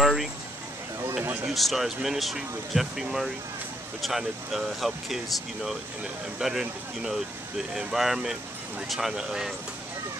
Murray and the Youth Stars Ministry with Jeffrey Murray. We're trying to uh, help kids, you know, and, and better, you know, the environment. And we're trying to, uh,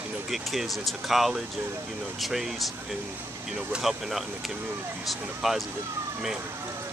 you know, get kids into college and, you know, trades. And, you know, we're helping out in the communities in a positive manner.